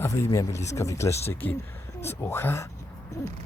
A wyjmiemy liskowi kleszczyki z ucha.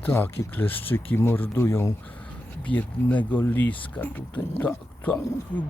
Takie kleszczyki mordują biednego liska tutaj. Tak, tak.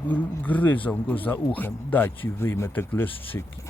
Gr- Gryzą go za uchem. Daj ci wyjmę te kleszczyki.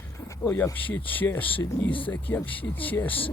O jak się cieszy lisek, jak się cieszy.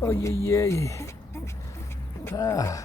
Ojej. Tak.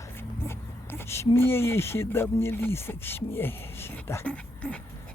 Śmieje się do mnie lisek, śmieje się, tak.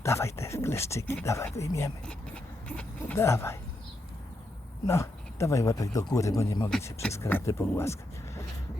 Dawaj te kleszczyki, dawaj, wyjmiemy. Dawaj. No, dawaj łapek do góry, bo nie mogę się przez kraty pogłaskać.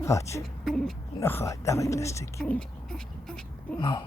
Chodź. No chodź, dawaj kleszczyki. No.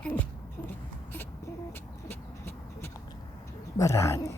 Baranie.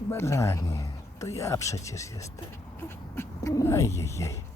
Baranie. To ja przecież jestem. Ajejej.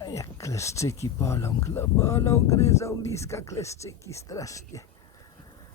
A jak kleszczyki bolą, bolą, gryzą liska kleszczyki strasznie.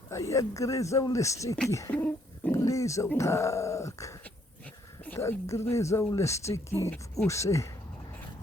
A jak gryzą leszczyki, gryzą tak. Tak gryzą leszczyki w uszy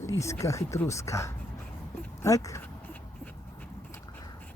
liska chytruska. Tak?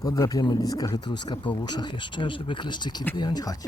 Podrapiemy liska chytruska po uszach jeszcze, żeby kleszczyki wyjąć. Chodź.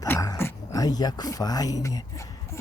Tak. A jak fajnie.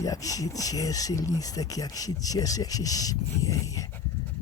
Jak się cieszy listek, jak się cieszy, jak się śmieje.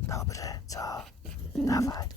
Dobrze, co? Dawaj.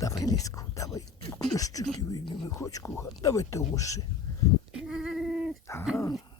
Dawaj lisku, dawaj. Kleszczyki wyjmiemy, chodź kucha. Dawaj te uszy.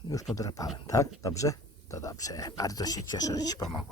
Już podrapałem, tak? Dobrze? To dobrze. Bardzo się cieszę, że ci pomogłem.